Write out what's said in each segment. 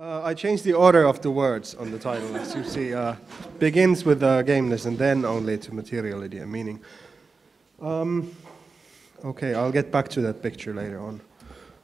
Uh, I changed the order of the words on the title, as you see. Uh, begins with uh, gameness and then only to materiality and meaning. Um, okay, I'll get back to that picture later on.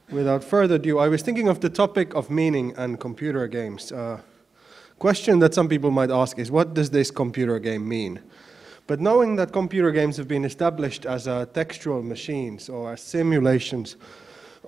Without further ado, I was thinking of the topic of meaning and computer games. Uh, question that some people might ask is, what does this computer game mean? But knowing that computer games have been established as uh, textual machines or as simulations,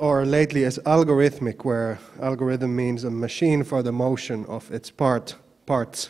or lately as algorithmic, where algorithm means a machine for the motion of its part, parts.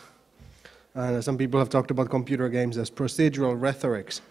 And some people have talked about computer games as procedural rhetorics.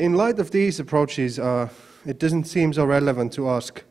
In light of these approaches, uh, it doesn't seem so relevant to ask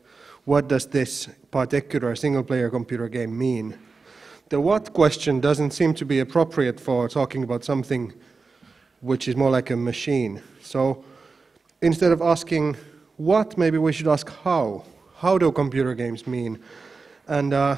what does this particular single-player computer game mean? The what question doesn't seem to be appropriate for talking about something which is more like a machine. So instead of asking what, maybe we should ask how. How do computer games mean? And uh,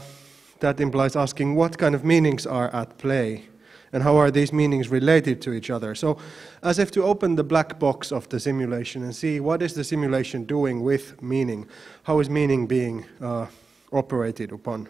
that implies asking what kind of meanings are at play and how are these meanings related to each other. So as if to open the black box of the simulation and see what is the simulation doing with meaning, how is meaning being uh, operated upon.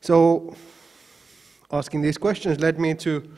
So asking these questions led me to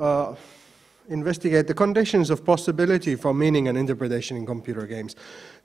uh, investigate the conditions of possibility for meaning and interpretation in computer games.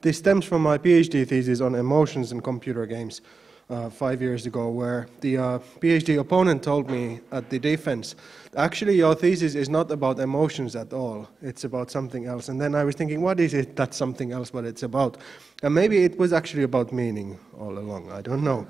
This stems from my PhD thesis on emotions in computer games uh, five years ago, where the uh, PhD opponent told me at the defense, actually, your thesis is not about emotions at all. It's about something else. And then I was thinking, what is it that's something else what it's about? And maybe it was actually about meaning all along. I don't know.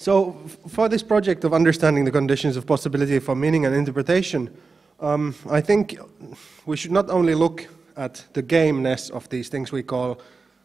So, for this project of understanding the conditions of possibility for meaning and interpretation, um, I think we should not only look at the gameness of these things we call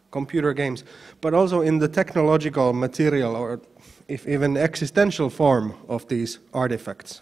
computer games, but also in the technological material or if even existential form of these artifacts.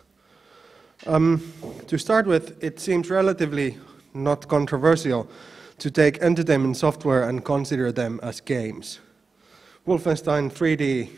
Um, to start with, it seems relatively not controversial to take entertainment software and consider them as games. Wolfenstein 3D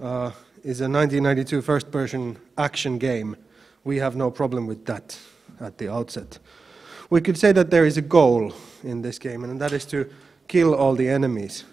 uh, is a 1992 first-person action game. We have no problem with that at the outset. We could say that there is a goal in this game, and that is to kill all the enemies.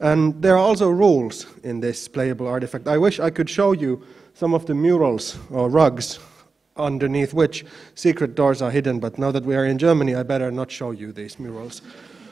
And there are also rules in this playable artifact. I wish I could show you some of the murals or rugs underneath which secret doors are hidden, but now that we are in Germany, I better not show you these murals.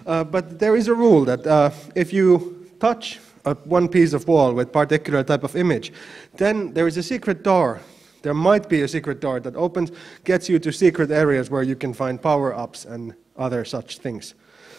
Uh, but there is a rule that uh, if you touch a, one piece of wall with particular type of image, then there is a secret door. There might be a secret door that opens, gets you to secret areas where you can find power-ups and other such things.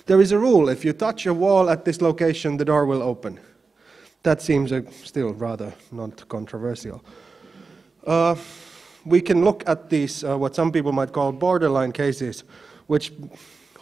There is a rule, if you touch a wall at this location, the door will open. That seems uh, still rather not controversial. Uh, we can look at these, uh, what some people might call borderline cases, which,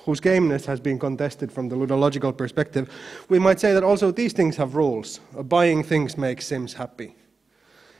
whose gameness has been contested from the ludological perspective. We might say that also these things have rules. Buying things makes Sims happy.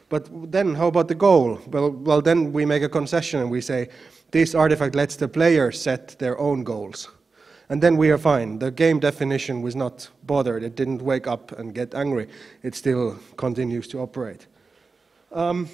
But then how about the goal? Well, well, then we make a concession and we say this artifact lets the player set their own goals. And then we are fine. The game definition was not bothered. It didn't wake up and get angry. It still continues to operate. Um,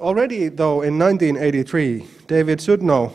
already, though, in 1983, David Sudnow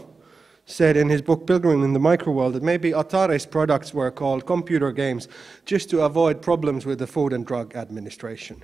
said in his book Pilgrim in the Microworld that maybe Atari's products were called computer games just to avoid problems with the Food and Drug Administration.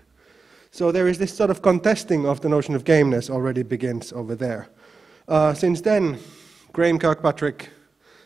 So there is this sort of contesting of the notion of gameness already begins over there. Uh, since then, Graham Kirkpatrick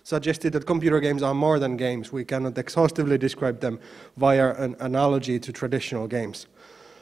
suggested that computer games are more than games. We cannot exhaustively describe them via an analogy to traditional games.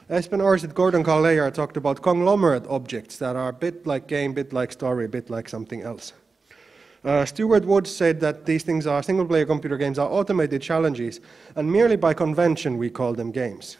Espen Aarseth, Gordon Carr talked about conglomerate objects that are a bit like game, bit like story, bit like something else. Uh, Stewart Woods said that these things are single-player computer games are automated challenges, and merely by convention we call them games.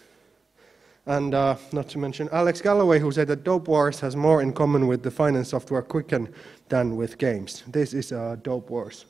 And uh, not to mention Alex Galloway, who said that Dope Wars has more in common with the finance software Quicken than with games. This is uh, Dope Wars.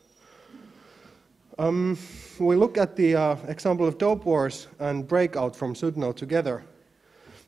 Um, we look at the uh, example of Dope Wars and Breakout from Sudnow together.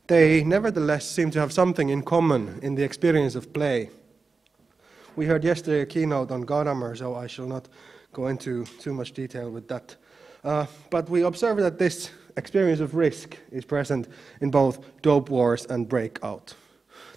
They nevertheless seem to have something in common in the experience of play. We heard yesterday a keynote on Gadamer, so I shall not go into too much detail with that. Uh, but we observe that this experience of risk is present in both Dope Wars and Breakout.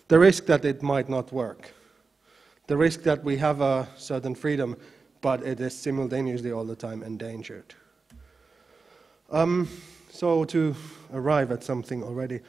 The risk that it might not work. The risk that we have a certain freedom but it is simultaneously all the time endangered. Um, so to arrive at something already,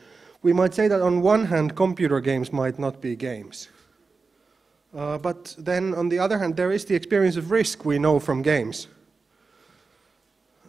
we might say that on one hand, computer games might not be games. Uh, but then on the other hand, there is the experience of risk we know from games.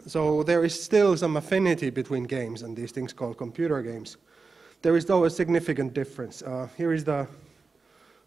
So there is still some affinity between games and these things called computer games. There is though a significant difference. Uh, here is the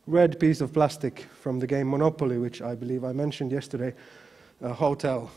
red piece of plastic from the game Monopoly, which I believe I mentioned yesterday, a hotel.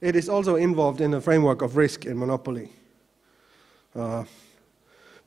It is also involved in a framework of risk in Monopoly.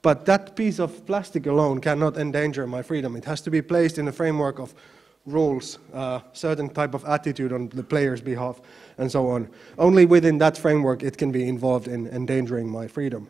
But that piece of plastic alone cannot endanger my freedom. It has to be placed in a framework of rules, uh, certain type of attitude on the player's behalf, and so on. Only within that framework it can be involved in endangering my freedom.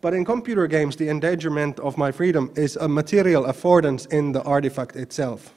But in computer games, the endangerment of my freedom is a material affordance in the artifact itself.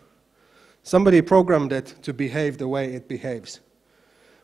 Somebody programmed it to behave the way it behaves.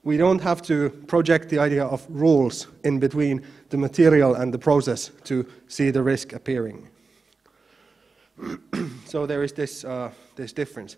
We don't have to project the idea of rules in between the material and the process to see the risk appearing. so there is this, uh, this difference.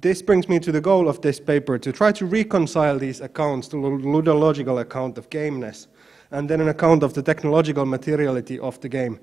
This brings me to the goal of this paper, to try to reconcile these accounts a ludological account of gameness and then an account of the technological materiality of the game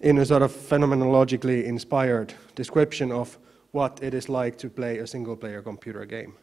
in a sort of phenomenologically inspired description of what it is like to play a single player computer game.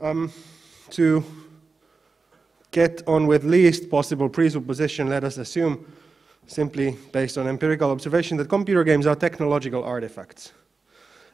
Um, to get on with least possible presupposition, let us assume, simply based on empirical observation, that computer games are technological artifacts.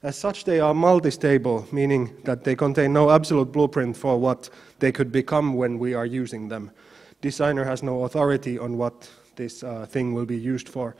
As such, they are multi-stable, meaning that they contain no absolute blueprint for what they could become when we are using them designer has no authority on what this uh, thing will be used for.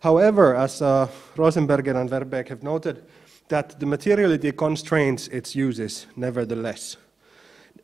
However, as uh, Rosenberger and Verbeek have noted, that the materiality constrains its uses nevertheless.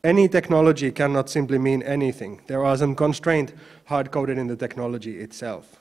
Any technology cannot simply mean anything. There are some constraints hard-coded in the technology itself.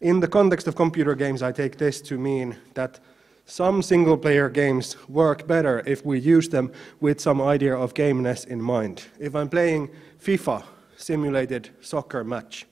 In the context of computer games, I take this to mean that some single-player games work better if we use them with some idea of gameness in mind. If I'm playing FIFA, simulated soccer match.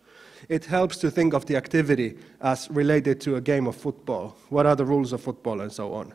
It helps to think of the activity as related to a game of football. What are the rules of football and so on.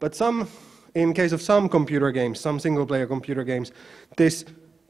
But some, in case of some computer games, some single player computer games, this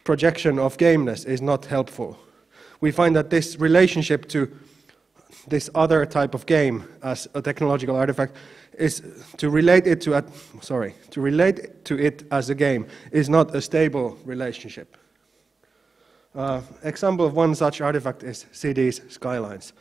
projection of gameness is not helpful. We find that this relationship to this other type of game as a technological artifact is to relate it to a, sorry to relate to it as a game is not a stable relationship. Uh, example of one such artifact is Cities Skylines.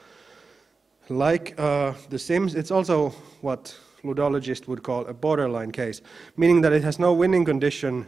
Like uh, The Sims, it's also what ludologists would call a borderline case, meaning that it has no winning condition,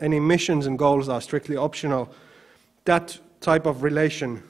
any missions and goals are strictly optional. That type of relation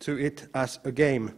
to it as a game,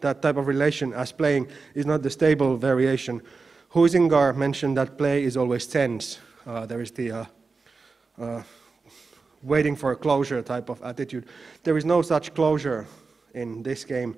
that type of relation as playing, is not the stable variation. Huizinga mentioned that play is always tense. Uh, there is the uh, uh waiting for a closure type of attitude. There is no such closure in this game.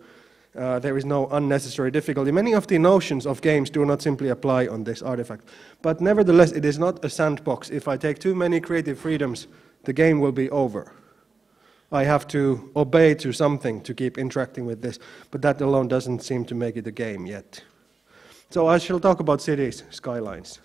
Uh, there is no unnecessary difficulty. Many of the notions of games do not simply apply on this artifact. But nevertheless, it is not a sandbox. If I take too many creative freedoms, the game will be over. I have to obey to something to keep interacting with this, but that alone doesn't seem to make it a game yet. So I shall talk about cities, skylines.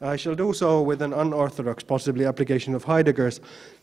I shall do so with an unorthodox, possibly application of Heidegger's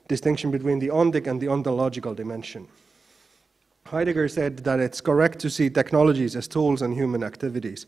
distinction between the ontic and the ontological dimension. Heidegger said that it's correct to see technologies as tools and human activities.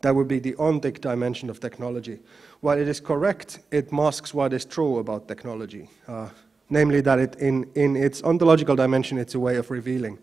That would be the ontic dimension of technology. While it is correct, it masks what is true about technology, uh, namely that it, in, in its ontological dimension, it's a way of revealing.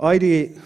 Heidi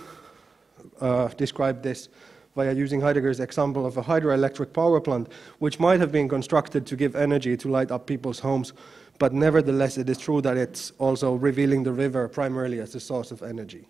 uh, described this via using Heidegger's example of a hydroelectric power plant, which might have been constructed to give energy to light up people's homes, but nevertheless it is true that it's also revealing the river primarily as a source of energy.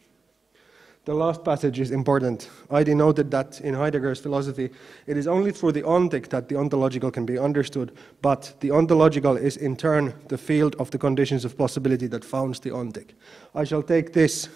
The last passage is important. I denoted that in Heidegger's philosophy, it is only through the ontic that the ontological can be understood, but the ontological is in turn the field of the conditions of possibility that founds the ontic. I shall take this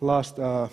last uh,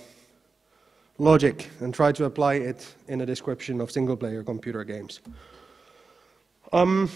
logic and try to apply it in a description of single-player computer games. Um,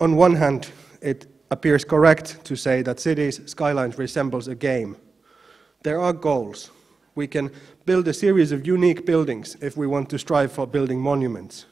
on one hand, it appears correct to say that cities skylines resembles a game. There are goals. We can build a series of unique buildings if we want to strive for building monuments.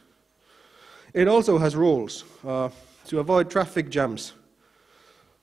It also has rules uh, to avoid traffic jams.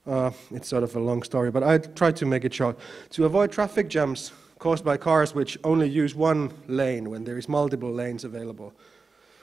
Uh, it's sort of a long story, but I tried to make it short. To avoid traffic jams caused by cars which only use one lane when there is multiple lanes available,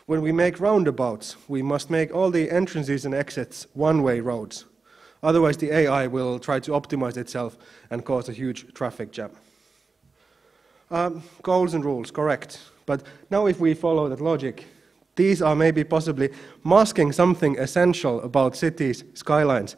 when we make roundabouts, we must make all the entrances and exits one-way roads. Otherwise, the AI will try to optimize itself and cause a huge traffic jam. Um, goals and rules, correct. But now if we follow that logic, these are maybe possibly masking something essential about cities' skylines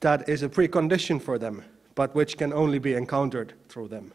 that is a precondition for them, but which can only be encountered through them.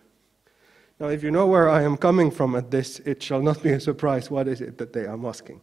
Now, if you know where I am coming from at this, it shall not be a surprise what is it that they are masking.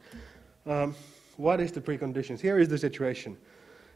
Um, what is the preconditions? Here is the situation.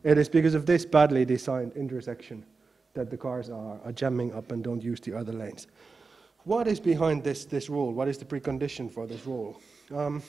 It is because of this badly designed intersection that the cars are, are jamming up and don't use the other lanes. What is behind this, this rule? What is the precondition for this rule? Um,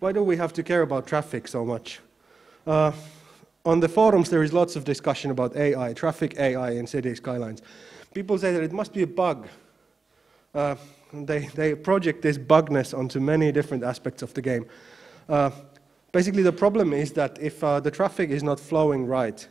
why do we have to care about traffic so much? Uh, on the forums, there is lots of discussion about AI, traffic AI in city skylines. People say that it must be a bug. Uh, they, they project this bugness onto many different aspects of the game. Uh, basically, the problem is that if uh, the traffic is not flowing right,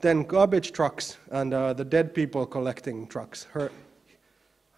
then garbage trucks and uh, the dead people collecting trucks, her,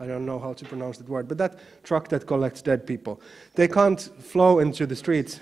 I don't know how to pronounce that word, but that truck that collects dead people, they can't flow into the streets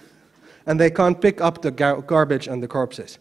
and they can't pick up the gar garbage and the corpses.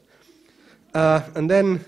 Uh, and then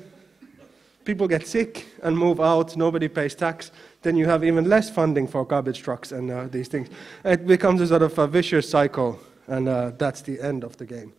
people get sick and move out, nobody pays tax, then you have even less funding for garbage trucks and uh, these things. It becomes a sort of a vicious cycle, and uh, that's the end of the game.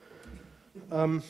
Um,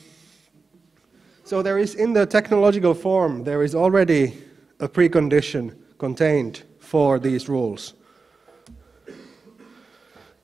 so there is, in the technological form, there is already a precondition contained for these rules.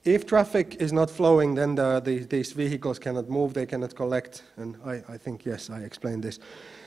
If traffic is not flowing, then the, the, these vehicles cannot move, they cannot collect, and I, I think, yes, I explained this.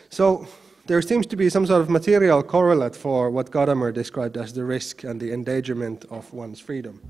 So there seems to be some sort of material correlate for what Gadamer described as the risk and the endangerment of one's freedom.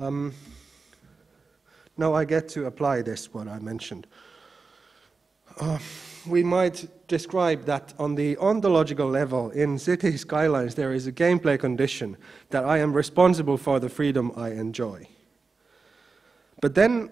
Um, now I get to apply this, what I mentioned. Uh, we might describe that on the ontological level in city skylines there is a gameplay condition that I am responsible for the freedom I enjoy. But then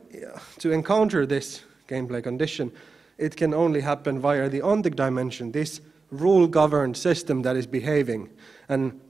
to encounter this gameplay condition, it can only happen via the ontic dimension, this rule-governed system that is behaving. And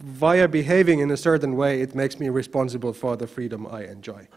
via behaving in a certain way, it makes me responsible for the freedom I enjoy.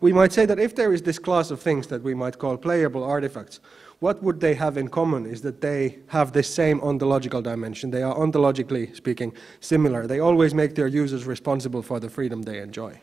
We might say that if there is this class of things that we might call playable artifacts, what would they have in common is that they have the same ontological dimension. They are ontologically speaking similar. They always make their users responsible for the freedom they enjoy.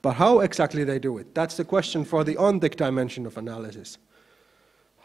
But how exactly they do it, that's the question for the ontic dimension of analysis.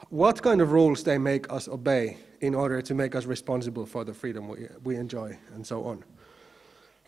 What kind of rules they make us obey in order to make us responsible for the freedom we, we enjoy and so on.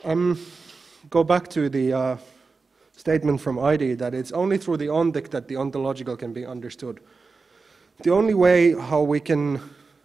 Um, go back to the uh, statement from Ihde that it's only through the ontic that the ontological can be understood. The only way how we can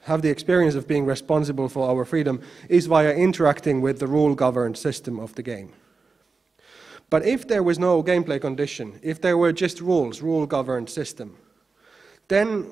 have the experience of being responsible for our freedom is via interacting with the rule-governed system of the game. But if there was no gameplay condition, if there were just rules, rule-governed system, then,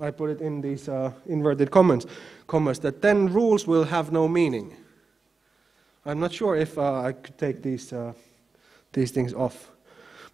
I put it in these uh, inverted commas, commas, that then rules will have no meaning. I'm not sure if uh, I could take these uh, these things off.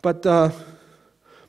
But uh,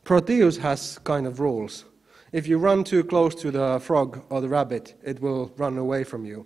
Proteus has kind of rules. If you run too close to the frog or the rabbit, it will run away from you.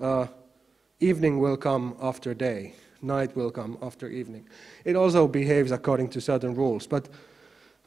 Uh, evening will come after day. Night will come after evening. It also behaves according to certain rules, but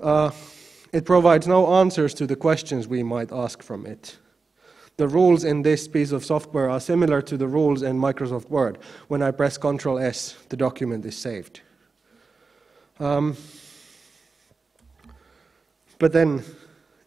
uh, it provides no answers to the questions we might ask from it. The rules in this piece of software are similar to the rules in Microsoft Word. When I press Ctrl S, the document is saved. Um, but then,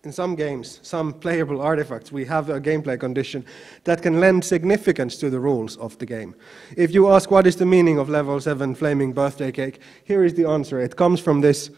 in some games, some playable artifacts, we have a gameplay condition that can lend significance to the rules of the game. If you ask what is the meaning of level 7 flaming birthday cake, here is the answer. It comes from this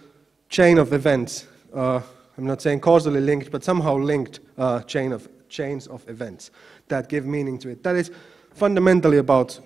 chain of events. Uh, I'm not saying causally linked, but somehow linked uh, chain of, chains of events that give meaning to it. That is fundamentally about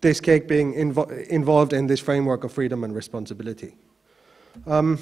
this cake being invo involved in this framework of freedom and responsibility. Um,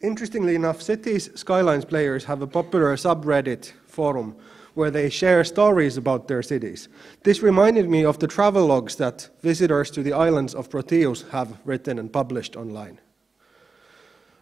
interestingly enough, Cities Skylines players have a popular subreddit forum where they share stories about their cities. This reminded me of the travel logs that visitors to the islands of Proteus have written and published online.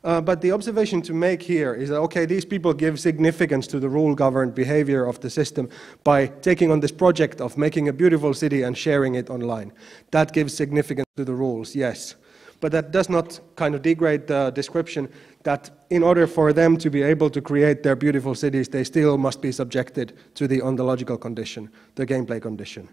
Uh, but the observation to make here is that, okay, these people give significance to the rule-governed behavior of the system by taking on this project of making a beautiful city and sharing it online. That gives significance to the rules, yes. But that does not kind of degrade the description that in order for them to be able to create their beautiful cities, they still must be subjected to the ontological condition, the gameplay condition.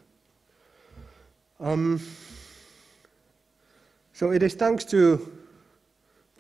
Um, so it is thanks to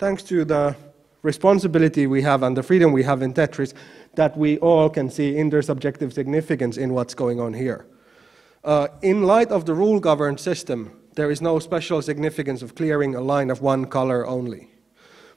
thanks to the responsibility we have and the freedom we have in Tetris, that we all can see intersubjective significance in what's going on here. Uh, in light of the rule-governed system, there is no special significance of clearing a line of one color only.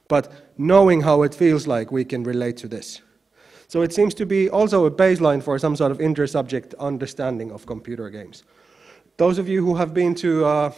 But knowing how it feels like, we can relate to this. So it seems to be also a baseline for some sort of intersubject understanding of computer games. Those of you who have been to uh,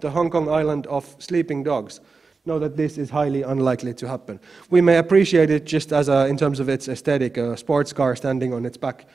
the Hong Kong island of sleeping dogs know that this is highly unlikely to happen. We may appreciate it just as a, in terms of its aesthetic, a sports car standing on its back,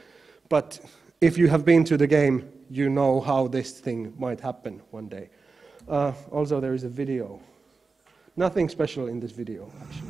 but if you have been to the game, you know how this thing might happen one day. Uh, also, there is a video. Nothing special in this video, actually.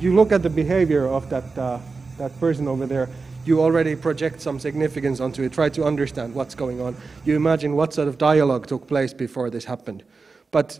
You look at the behavior of that, uh, that person over there, you already project some significance onto it, try to understand what's going on. You imagine what sort of dialogue took place before this happened. But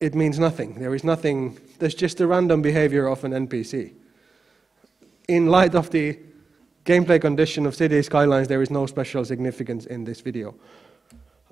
it means nothing. There is nothing, there's just a random behavior of an NPC. In light of the gameplay condition of City Skylines, there is no special significance in this video.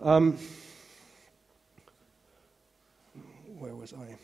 Um, where was I?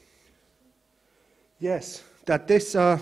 Yes, that this uh,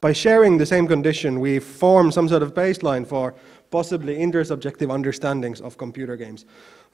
by sharing the same condition, we form some sort of baseline for possibly intersubjective understandings of computer games.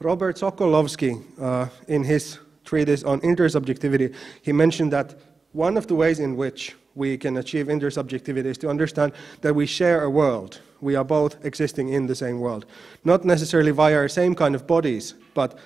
Robert Sokolowski, uh, in his treatise on intersubjectivity, he mentioned that one of the ways in which we can achieve intersubjectivity is to understand that we share a world. We are both existing in the same world. Not necessarily via our same kind of bodies, but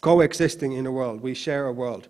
coexisting in a world. We share a world.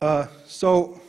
Uh, so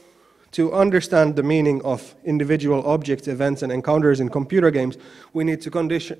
to understand the meaning of individual objects, events, and encounters in computer games, we need to condition,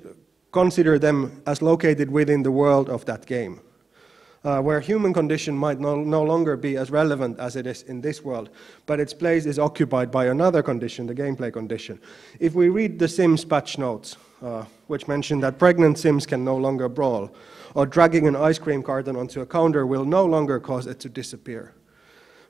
consider them as located within the world of that game. Uh, where human condition might no, no, longer be as relevant as it is in this world, but its place is occupied by another condition, the gameplay condition. If we read the Sims patch notes, uh, which mention that pregnant Sims can no longer brawl, or dragging an ice cream carton onto a counter will no longer cause it to disappear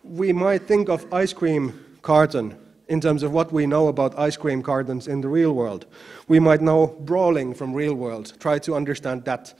we might think of ice cream carton in terms of what we know about ice cream cartons in the real world. We might know brawling from real world, try to understand that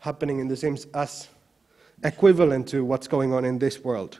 happening in The Sims as equivalent to what's going on in this world.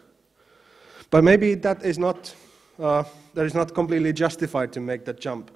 But maybe that is not, uh, that is not completely justified to make that jump.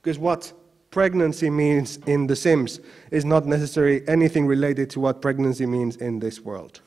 Because what pregnancy means in The Sims is not necessarily anything related to what pregnancy means in this world.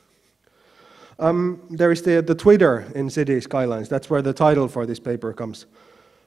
Um, there is the, the Twitter in City Skylines. That's where the title for this paper comes.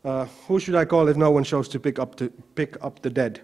Uh, who should I call if no one shows to pick up, to pick up the dead?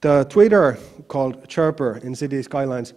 The Twitter called Chirper in City Skylines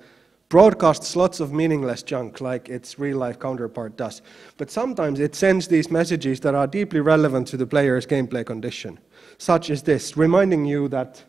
broadcasts lots of meaningless junk like its real life counterpart does. But sometimes it sends these messages that are deeply relevant to the player's gameplay condition, such as this, reminding you that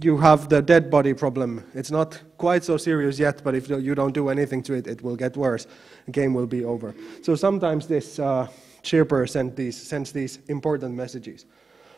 you have the dead body problem. It's not quite so serious yet, but if you don't do anything to it, it will get worse. The game will be over. So sometimes this uh, chirper send these, sends these important messages.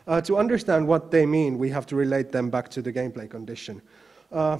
Uh, to understand what they mean, we have to relate them back to the gameplay condition. Uh,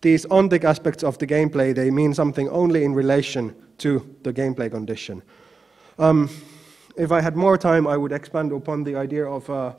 these ontic aspects of the gameplay, they mean something only in relation to the gameplay condition. Um, if I had more time, I would expand upon the idea of uh,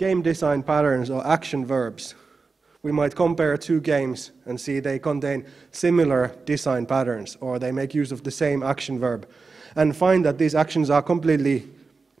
game design patterns or action verbs. We might compare two games and see they contain similar design patterns or they make use of the same action verb and find that these actions are completely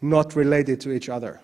not related to each other.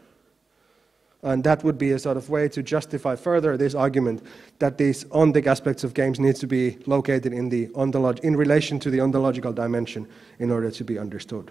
And that would be a sort of way to justify further this argument that these ontic aspects of games need to be located in, the ontolog- in relation to the ontological dimension in order to be understood.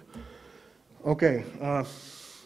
Okay, uh,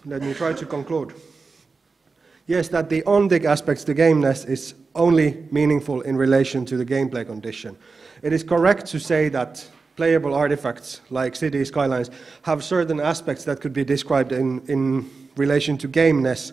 let me try to conclude. Yes, that the ontic aspects, the gameness, is only meaningful in relation to the gameplay condition. It is correct to say that playable artifacts like city skylines have certain aspects that could be described in, in relation to gameness,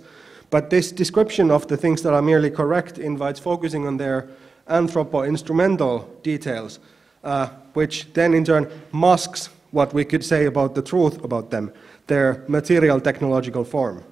but this description of the things that are merely correct invites focusing on their anthropo-instrumental details uh, which then in turn masks what we could say about the truth about them, their material technological form,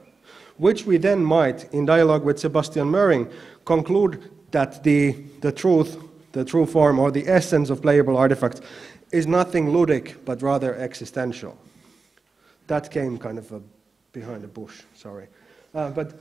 which we then might, in dialogue with Sebastian Möring, conclude that the, the truth, the true form or the essence of playable artifacts is nothing ludic, but rather existential. That came kind of a, behind the bush, sorry. Uh, but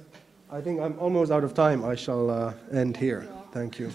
I think I'm almost out of time. I shall uh, end here. Thank you.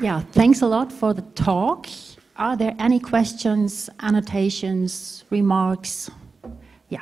Yeah, thanks a lot for the talk. Are there any questions, annotations, remarks? Yeah.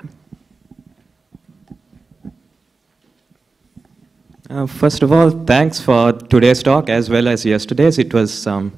Uh, first of all, thanks for today's talk as well as yesterday's. It was um,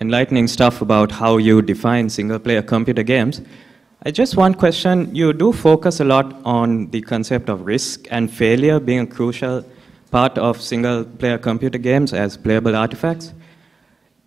enlightening stuff about how you define single-player computer games. I just one question. You do focus a lot on the concept of risk and failure being a crucial part of single-player computer games as playable artifacts.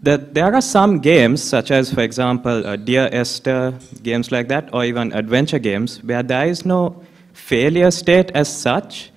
That there are some games, such as, for example, uh, Dear Esther, games like that, or even adventure games, where there is no failure state as such.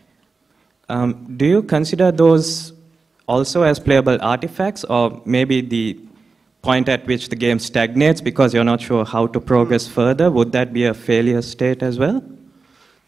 Um, do you consider those also as playable artifacts, or maybe the point at which the game stagnates because you're not sure how to progress further? Would that be a failure state as well?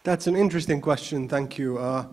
That's an interesting question, thank you. Uh,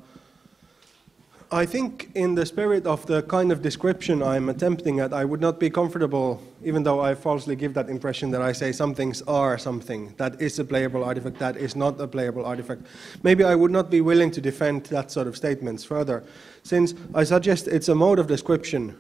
I think in the spirit of the kind of description I'm attempting at, I would not be comfortable, even though I falsely give that impression that I say some things are something, that is a playable artifact, that is not a playable artifact. Maybe I would not be willing to defend that sort of statements further, since I suggest it's a mode of description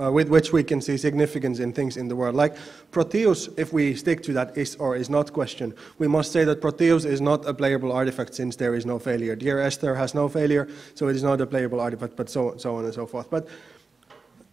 uh, with which we can see significance in things in the world. Like Proteus, if we stick to that is or is not question, we must say that Proteus is not a playable artifact since there is no failure. Dear Esther has no failure, so it is not a playable artifact, but so, so on and so forth. But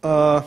uh,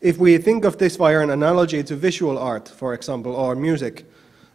if we think of this via an analogy to visual art, for example, or music,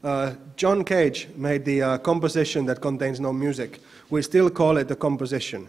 uh, John Cage made the uh, composition that contains no music. We still call it a composition.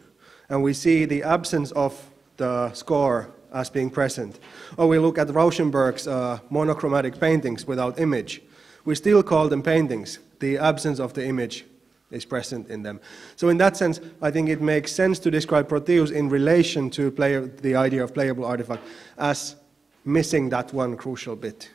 And we see the absence of the score as being present. Or we look at Rauschenberg's uh, monochromatic paintings without image. We still call them paintings. The absence of the image is present in them. So in that sense, I think it makes sense to describe Proteus in relation to play, the idea of playable artifact as missing that one crucial bit.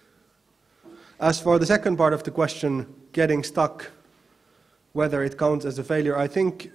As for the second part of the question, getting stuck, whether it counts as a failure, I think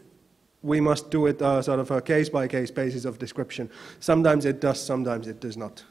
we must do it uh, sort of a case by case basis of description. Sometimes it does, sometimes it does not.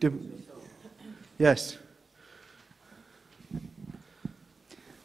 Do, yes.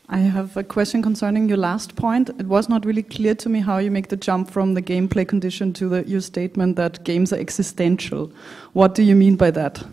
I have a question concerning your last point. It was not really clear to me how you make the jump from the gameplay condition to the, your statement that games are existential. What do you mean by that?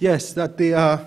Yes, that the uh,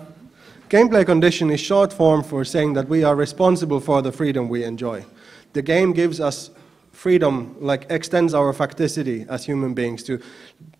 gameplay condition is short form for saying that we are responsible for the freedom we enjoy. The game gives us freedom, like extends our facticity as human beings to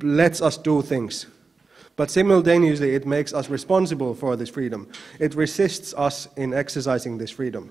lets us do things. But simultaneously, it makes us responsible for this freedom. It resists us in exercising this freedom.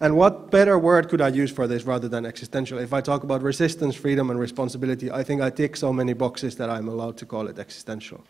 And what better word could I use for this rather than existential? If I talk about resistance, freedom, and responsibility, I think I tick so many boxes that I'm allowed to call it existential.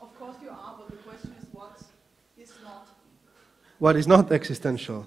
Of course you are, but the question is what is not? What is not existential?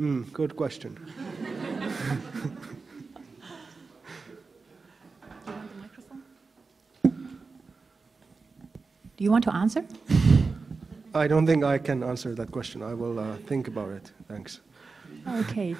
Mm, good question. Do you want to answer? I don't think I can answer that question. I will uh, think about it. Thanks. Okay.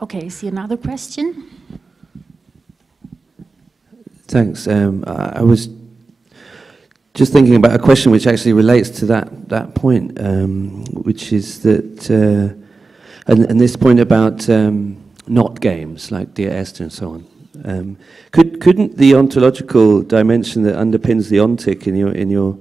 Okay, see another question? Thanks. Um, I I was just thinking about a question which actually relates to that, that point, um, which is that, uh, and, and this point about um, not games like Dear Esther and so on. Um, could, couldn't the ontological dimension that underpins the ontic in your, in your,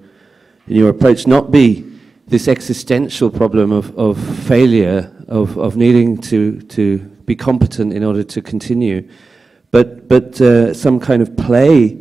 in your approach not be this existential problem of, of failure, of, of needing to, to be competent in order to continue, but, but uh, some kind of play,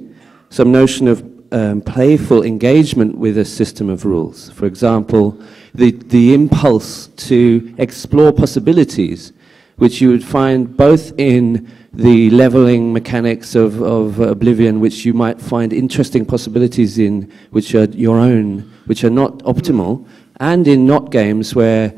some notion of um, playful engagement with a system of rules. For example, the, the impulse to explore possibilities, which you would find both in the leveling mechanics of, of Oblivion, which you might find interesting possibilities in, which are your own, which are not optimal, and in not games where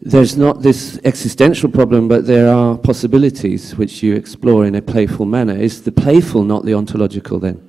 there's not this existential problem, but there are possibilities which you explore in a playful manner. Is the playful not the ontological then?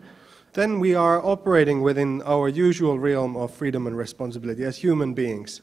Then we are operating within our usual realm of freedom and responsibility as human beings.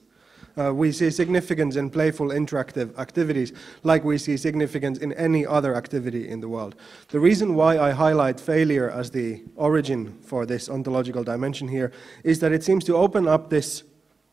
Uh, we see significance in playful interactive activities like we see significance in any other activity in the world. The reason why I highlight failure as the origin for this ontological dimension here is that it seems to open up this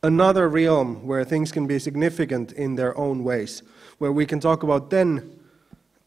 another realm where things can be significant in their own ways, where we can talk about then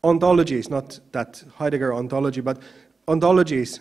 ontologies, not that Heidegger ontology, but ontologies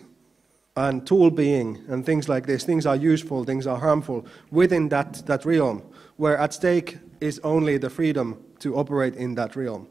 and tool being and things like this. Things are useful, things are harmful within that, that realm where at stake is only the freedom to operate in that realm.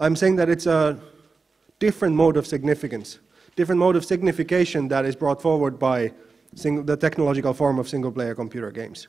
I'm saying that it's a different mode of significance, different mode of signification that is brought forward by the technological form of single-player computer games.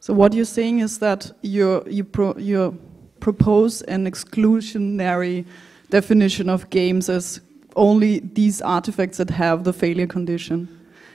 So what you're saying is that you you pro, you propose an exclusionary definition of games as only these artifacts that have the failure condition,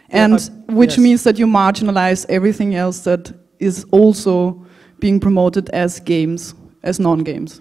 and yeah, which yes. means that you marginalize everything else that is also being promoted as games, as non-games?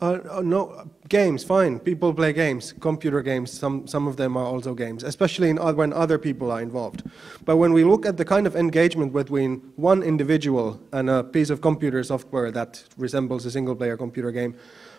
Uh, uh, no, games, fine. People play games, computer games. Some, some of them are also games, especially in, when other people are involved. But when we look at the kind of engagement between one individual and a piece of computer software that resembles a single-player computer game,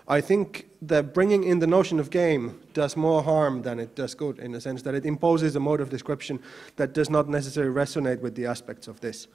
I think that bringing in the notion of game does more harm than it does good in the sense that it imposes a mode of description that does not necessarily resonate with the aspects of this.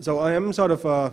So I am sort of uh,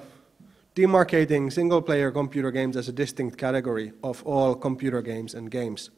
demarcating single-player computer games as a distinct category of all computer games and games.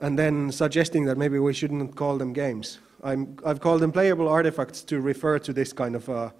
And then suggesting that maybe we shouldn't call them games. i have called them playable artifacts to refer to this kind of uh,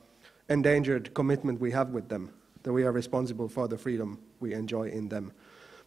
endangered commitment we have with them, that we are responsible for the freedom we enjoy in them.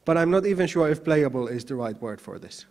But I'm not even sure if playable is the right word for this.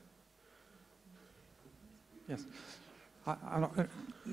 Yes. I'm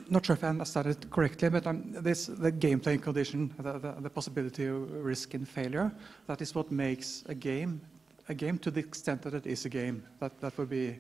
not sure if I understood it correctly, but um, this the gameplay condition, the, the, the, possibility of risk and failure, that is what makes a game a game to the extent that it is a game. That that would be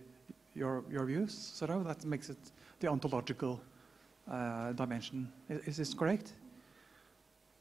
your your views, sort of. That makes it the ontological uh, dimension. Is, is, this correct?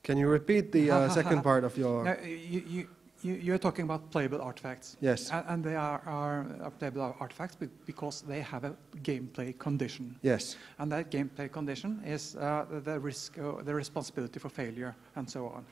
Can you repeat the uh, second part of your? No, you, you, you, are talking about playable artifacts. Yes. And, and they are, are, playable artifacts because they have a gameplay condition. Yes. And that gameplay condition is uh, the risk, uh, the responsibility for failure, and so on.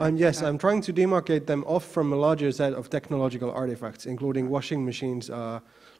Um, yes, I'm trying to demarcate them off from a larger set of technological artifacts, including washing machines, uh,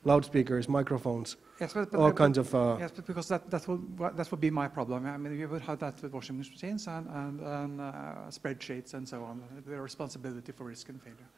loudspeakers, microphones, yes, but, but all kinds of. Uh, yes, but because that that will that would be my problem. I mean, we would have that with washing machines and and, and uh, spreadsheets and so on. The responsibility for risk and failure.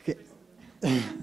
okay.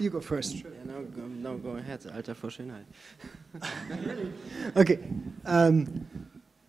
you go first. Yeah, no, go, no, go ahead. Alter vor Schönheit. okay. Um,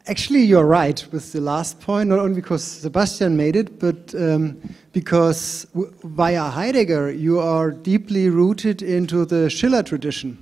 Actually, you're right with the last point, not only because Sebastian made it, but um, because via Heidegger, you are deeply rooted into the Schiller tradition.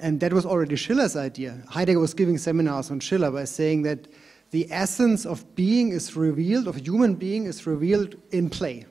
And that was already Schiller's idea. Heidegger was giving seminars on Schiller by saying that the essence of being is revealed, of human being is revealed in play.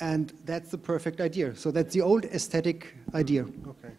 And that's the perfect idea. So that's the old aesthetic idea. Okay.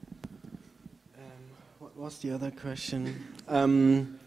Um, what was the other question? Um,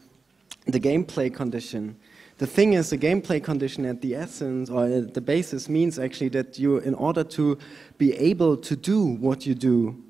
the gameplay condition. The thing is, the gameplay condition at the essence or at the basis means actually that you, in order to be able to do what you do,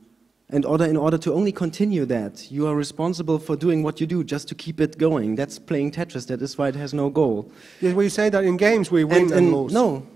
and order, in order to only continue that, you are responsible for doing what you do just to keep it going. That's playing Tetris. That is why it has no goal. Yes, we say that in games we win and, and, and lose. No.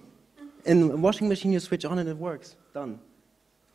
In washing machine, you switch on and it works. Done.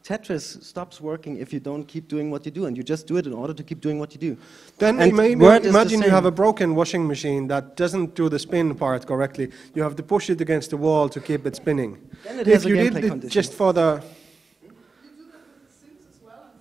Tetris stops working if you don't keep doing what you do, and you just do it in order to keep doing what you do. Then imagine you have a broken washing machine that doesn't do the spin part correctly. You have to push it against the wall to keep it spinning. Then it if you did it just for the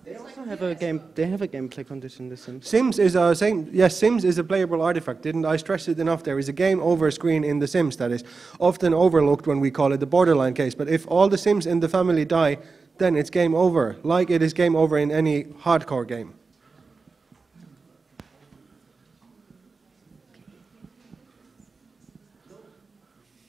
they also have a game. They have a gameplay condition. In the Sims. Sims is a same. Yes, Sims is a playable artifact. Didn't I stress it enough? There is a game over screen in the Sims that is often overlooked when we call it the borderline case. But if all the Sims in the family die, then it's game over, like it is game over in any hardcore game.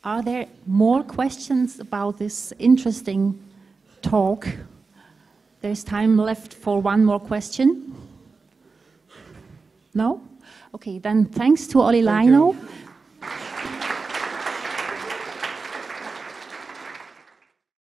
Are there more questions about this interesting talk? there's time left for one more question. No? Okay, then thanks to Olli Thank you. Leino.